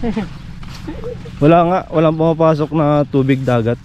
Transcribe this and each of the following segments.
Wala nga, walang pumapasok na tubig dagat.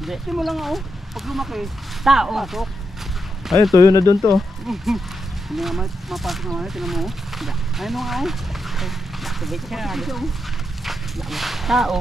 Hindi. Hindi mo lang ako. Pag lumaki, Tao. pasok. Ayun, tuyo na dun to. Hindi nga ma- mapasok naman. Tinan mo. Ayun nga ay. Tubig ka na. Tao.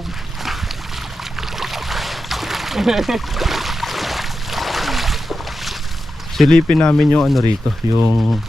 Silipin namin yung ano rito, yung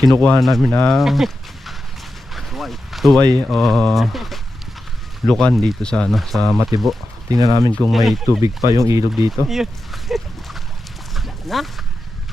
kinukuha namin ng Tuway. tuway o lukan dito sa ano sa Matibo. Tingnan namin kung may tubig pa yung ilog dito. Na?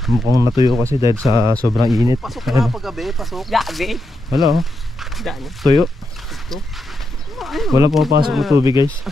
Mukhang natuyo kasi dahil sa sobrang init. Pasok na pag gabi. Pasok. Gabi. wala oh, Daan. tuyo. Wala pumapasok na tubig guys.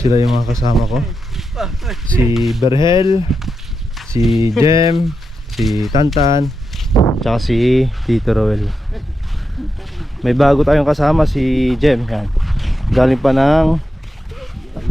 Sila yung mga kasama ko. Si Berhel, si Jem, si Tantan, tsaka si Tito Roel. May bago tayong kasama si Jem yan. Galing pa ng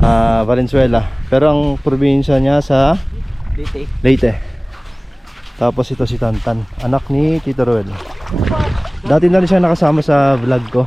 ah, Valenzuela. Pero ang probinsya niya sa Dito. Leyte. Tapos ito si Tantan, anak ni Tito Roel. Dati na rin siya nakasama sa vlog ko.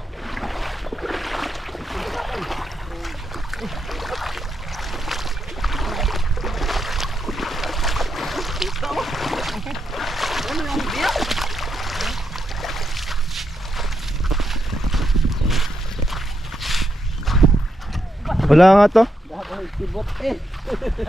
Wala nga to.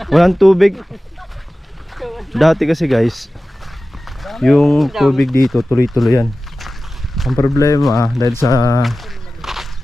Walang tubig. Dati kasi guys, yung tubig dito tuloy-tuloy yan. Ang problema dahil sa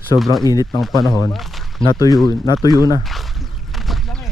sobrang init ng panahon, natuyo, natuyo na.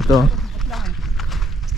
Ito.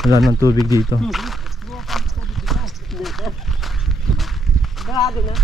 Wala nang tubig dito. Barado na.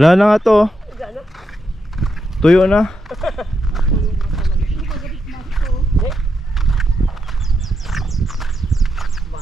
Wala na nga to. oh. Tuyo na.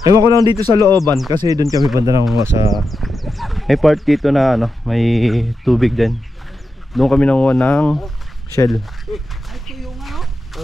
Ewan ko lang dito sa looban kasi doon kami banda ng sa may part dito na ano, may tubig din. Doon kami nanguha ng shell.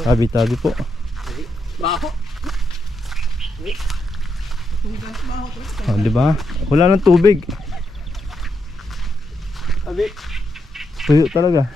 Tabi-tabi po. Baho. Oh, di ba? Wala nang tubig. Abi. Tuyo talaga.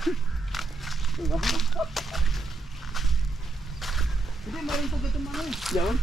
Diyan.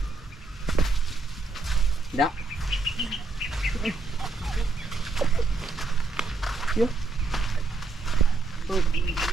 Da.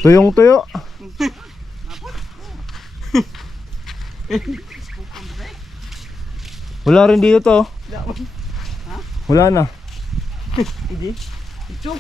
Tuyong tuyo. Wala rin dito to. Wala na. Hindi. Ito.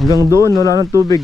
Hanggang doon wala nang tubig.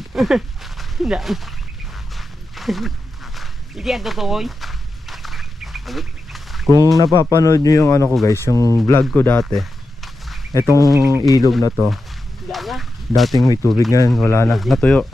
Daan. Hindi ang totoo. Kung napapanood nyo yung ano ko guys, yung vlog ko dati. Etong ilog na to, Daan na. Dating may tubig ngayon wala na. Natuyo.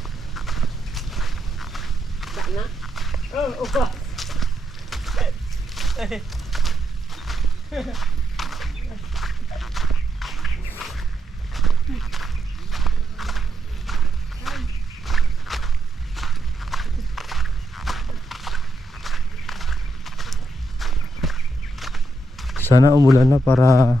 Sana umulan na para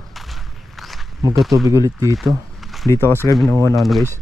magkatubig ulit dito. Dito kasi kami nakuha ng ano guys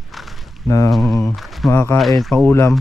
ng makakain, pang ulam.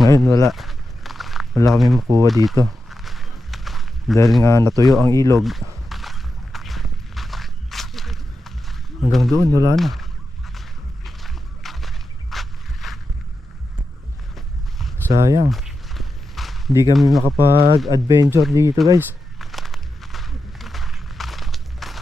Ngayon wala. Wala kami makuha dito. Dahil nga natuyo ang ilog. Hanggang doon wala na. Sayang. Hindi kami makapag-adventure dito guys.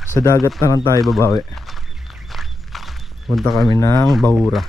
Sa dagat na lang tayo babawi punta kami ng Bahura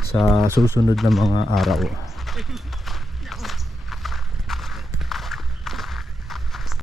sa susunod na mga araw.